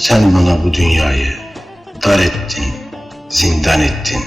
Sen bana bu dünyayı dar ettin, zindan ettin.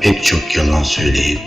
Pek çok yalan söyleyip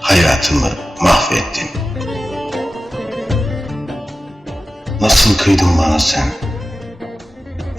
hayatımı mahvettin. Nasıl kıydın bana sen?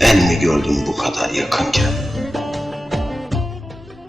El mi gördün bu kadar yakınken?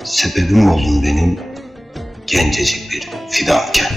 Sebebim oldun benim gencecik bir fidanken.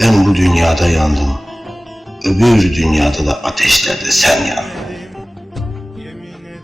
Ben bu dünyada yandım. Öbür dünyada da ateşlerde sen ederim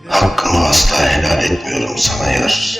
Hakkımı asla helal etmiyorum sana yar.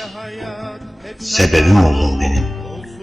Sebebim oldun benim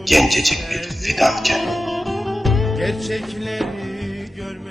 gencecik bir fidanken.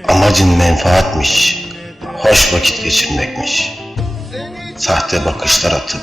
Amacın menfaatmiş, hoş vakit geçirmekmiş. Sahte bakışlar atıp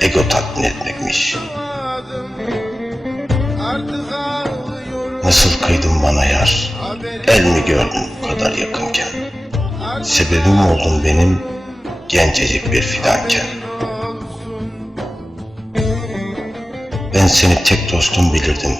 ego tatmin etmekmiş. Nasıl kıydın bana yar? El mi gördün bu kadar yakınken? Sebebim oldun benim gencecik bir fidanken. Ben seni tek dostum bilirdim.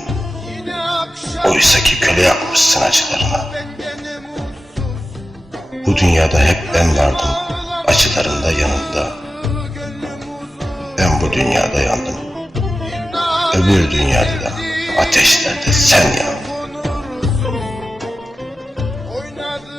Oysa ki köle yapmışsın acılarına. Bu dünyada hep ben vardım. Acılarında yanında. Ben bu dünyada yandım. Öbür dünyada da ateşlerde sen yandın.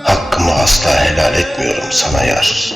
Hakkımı asla helal etmiyorum sana yar.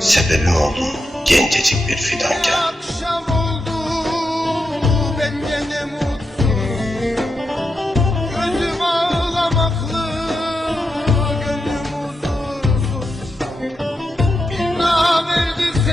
Sebebim oldun gencecik bir fidankar.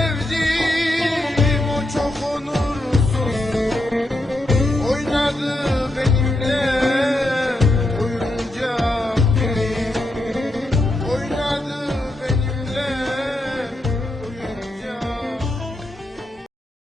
verdi